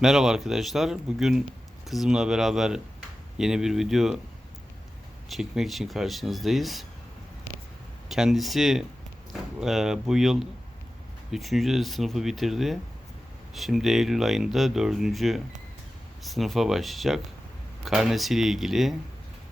Merhaba arkadaşlar. Bugün kızımla beraber yeni bir video çekmek için karşınızdayız. Kendisi e, bu yıl 3. sınıfı bitirdi. Şimdi Eylül ayında 4. sınıfa başlayacak. Karnesiyle ilgili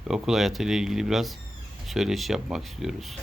ve okul hayatıyla ilgili biraz söyleşi yapmak istiyoruz.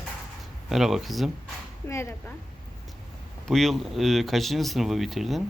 Merhaba kızım. Merhaba. Bu yıl e, kaçıncı sınıfı bitirdin?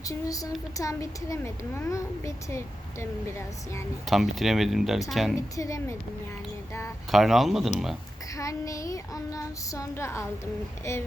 Üçüncü sınıfı tam bitiremedim ama bitirdim biraz yani. Tam bitiremedim Tam derken bitiremedim yani daha. karne almadın mı? Karneyi ondan sonra aldım. Ev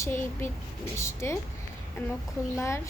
şey bitmişti. Ama okullar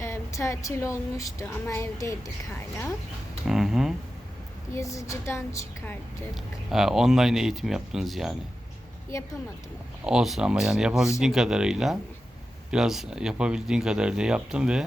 e, tatil olmuştu ama evdeydik hala. Hı hı. Yazıcıdan çıkardık. Ha, online eğitim yaptınız yani. Yapamadım. Olsun ama yani yapabildiğin kadarıyla biraz yapabildiğin kadarıyla yaptım ve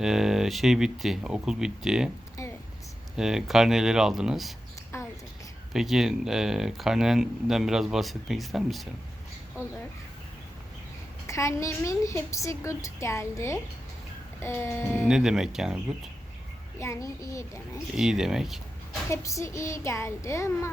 e, şey bitti, okul bitti. Evet E, karneleri aldınız. aldık. Peki e, karnenden biraz bahsetmek ister misin? Olur. Karnemin hepsi good geldi. Ee, Ne demek yani good? Yani iyi demek. İyi demek. Hepsi iyi geldi ama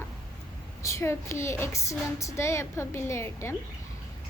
çok iyi, excellent'ı da yapabilirdim.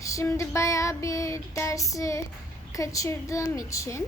Şimdi bayağı bir dersi kaçırdığım için,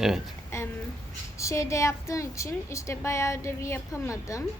Evet. em, şeyde yaptığım için işte bayağı ödevi yapamadım.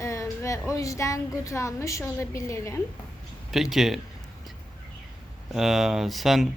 Ee, ve o yüzden good almış olabilirim. Peki e, sen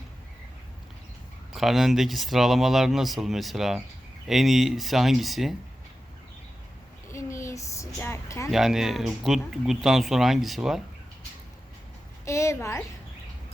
karnendeki sıralamalar nasıl mesela? En iyisi hangisi? En iyisi derken... Yani good good'dan sonra hangisi var? E var.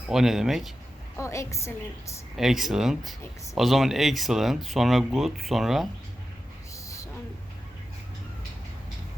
O ne demek? O excellent. Excellent. Excellent. O zaman excellent, sonra good, sonra Son,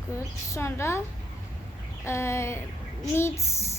good. Sonra e, needs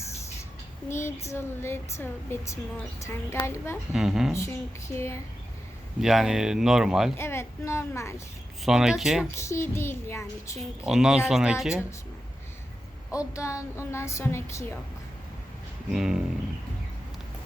needs a little bit more time galiba. hı hı. Çünkü yani normal. evet normal. Sonraki O da çok iyi değil yani çünkü Ondan biraz daha sonraki? çalışma. Ondan ondan sonraki yok. hmm,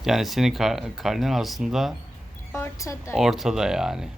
yani senin kar- karnen aslında Ortada ortada yani.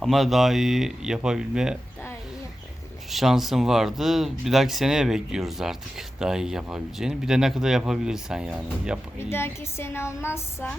Ama daha iyi yapabilme daha iyi yapabilir. şansın vardı. Bir dahaki seneye bekliyoruz artık daha iyi yapabileceğini. Bir de ne kadar yapabilirsen yani. Yap Bir dahaki sene olmazsa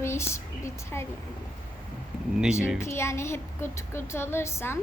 bu iş biter yani. ne gibi? Çünkü yani hep gut gut alırsam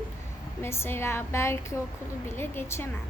mesela belki okulu bile geçemem.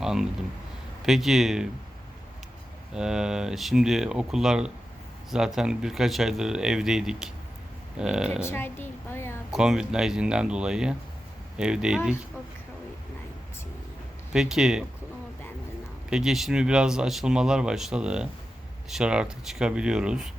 Anladım. Peki eee, şimdi okullar zaten birkaç aydır evdeydik. Birkaç ay değil bayağı. bir- Covid-19'den dolayı evdeydik. Ah, o Covid-19. Peki Okulumu benden aldı. peki şimdi biraz açılmalar başladı. Dışarı artık çıkabiliyoruz.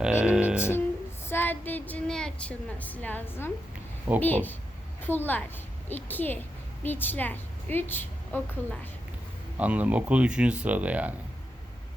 Benim Eee, için sadece ne açılması lazım? okul. Bir, pullar. iki beachler. Üç, okullar. Anladım. Okul 3. sırada yani.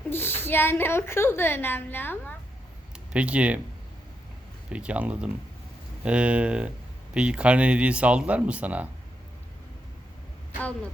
yani okul da önemli ama Peki peki anladım. Eee, peki karne hediyesi aldılar mı sana? almadım.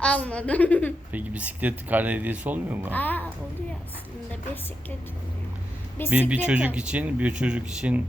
Almadım. Peki bisiklet karne hediyesi olmuyor mu? Aa oluyor aslında bisiklet oluyor. Bir, Bisiklet bir çocuk al- için bir çocuk için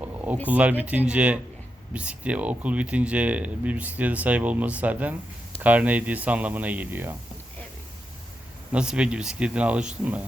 o- okullar bisiklet bitince önemli. bisiklet okul bitince bir bisiklete sahip olması zaten karne hediyesi anlamına geliyor. Nasıl peki bisikletine alıştın mı?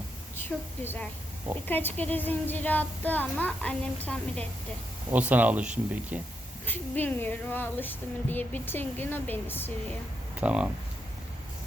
Çok güzel. O- Birkaç kere zinciri attı ama annem tamir etti. O sana alıştın peki? Bilmiyorum o alıştı mı diye. Bütün gün o beni sürüyor. Tamam.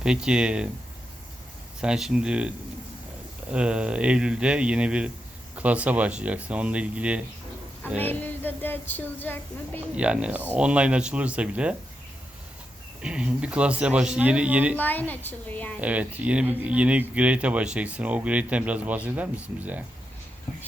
Peki sen şimdi e, Eylül'de yeni bir klasa başlayacaksın. Onunla ilgili Ama e, Eylül'de de açılacak mı bilmiyorum. yani online açılırsa bile bir klasa başla yeni yeni Online açılır yani. evet yeni bir yeni grade'e başlayacaksın. O grade'den biraz bahseder misin bize?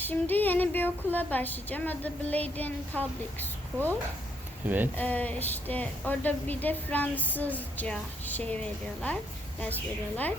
Şimdi yeni bir okula başlayacağım. Adı Bladen Public School. Evet. Ee, işte orada bir de Fransızca şey veriyorlar, ders veriyorlar.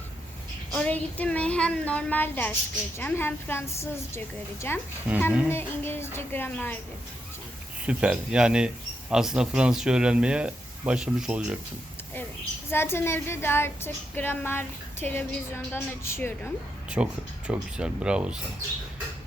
Oraya gittim mi hem normal ders göreceğim, hem Fransızca göreceğim, Hı hem hı. de İngilizce gramer göreceğim. Süper. Yani aslında Fransızca öğrenmeye başlamış olacaksın. Evet. Zaten evde de artık gramer televizyondan açıyorum. Çok çok güzel. Bravo sana.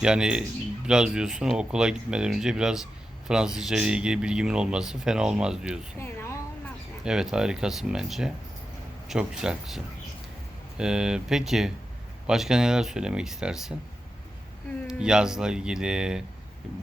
Yani biraz diyorsun okula gitmeden önce biraz Fransızca ile ilgili bilgimin olması fena olmaz diyorsun. Fena olmaz yani. Evet harikasın bence. Çok güzel kızım. Ee, peki başka neler söylemek istersin? Hmm, Yazla ilgili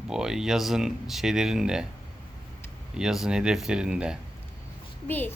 bu yazın şeylerin de yazın hedeflerin de. Bir,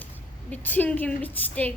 bütün gün beach'te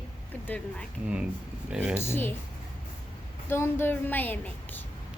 durmak. Hmm, evet. İki, dondurma yemek.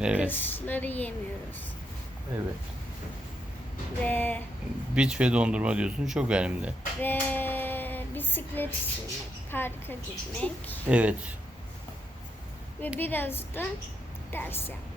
Evet. Kışları yemiyoruz. Evet. Ve Beach ve dondurma diyorsun çok önemli. ve bisiklet sürmek, parka gitmek Evet. ve biraz da ders yapmak.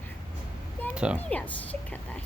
Yani Tamam. biraz şu kadar.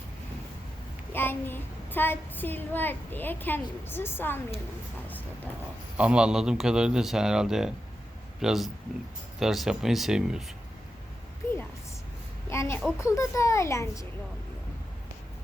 Yani tatil var diye kendimizi salmayalım fazla da. Ama anladığım kadarıyla sen herhalde biraz ders yapmayı sevmiyorsun. Biraz. Yani okulda daha eğlenceli oluyor.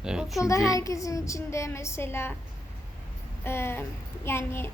Evet, Okulda çünkü herkesin içinde mesela e, yani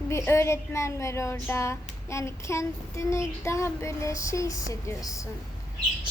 bir öğretmen var orada. Yani kendini daha böyle şey hissediyorsun.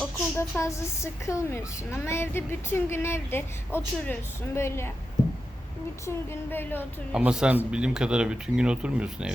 Okulda fazla sıkılmıyorsun ama evde bütün gün evde oturuyorsun böyle bütün gün böyle oturuyorsun. ama sen bildiğim kadarıyla bütün gün oturmuyorsun evde.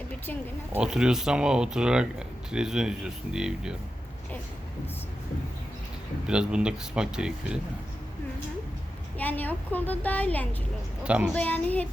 E, bütün gün oturuyorsun. Oturuyorsun ama oturarak televizyon izliyorsun diye biliyorum. Evet. Biraz bunu da kısmak gerekiyor değil mi? Hı hı. Yani okulda daha eğlenceli oluyor. Tamam. Okulda yani hep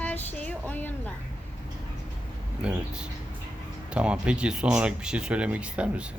her şeyi oyunla. Evet. Tamam peki son olarak bir şey söylemek ister misin?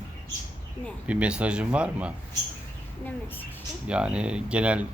Ne? Bir mesajın var mı? Ne mesajı? Yani genel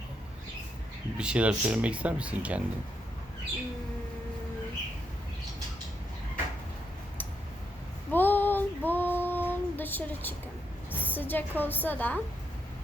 bir şeyler söylemek ister misin kendin? Hmm. Bol bol dışarı çıkın. Sıcak olsa da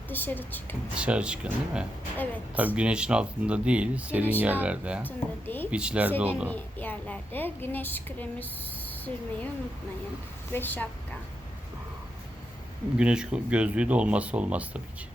dışarı çıkın. Dışarı çıkın değil mi? Evet. Tabii güneşin altında değil, serin Güneşin yerlerde. altında değil. Beachlerde serin olur. yerlerde güneş kremi sürmeyi unutmayın. Ve şapka. Güneş gözlüğü de olmazsa olmaz tabii ki.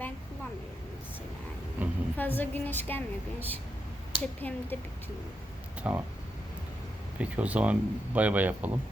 Ben kullanmıyorum mesela. Hı hı. Fazla güneş gelmiyor. Güneş tepemde bütün. Tamam. Peki o zaman bay bay yapalım.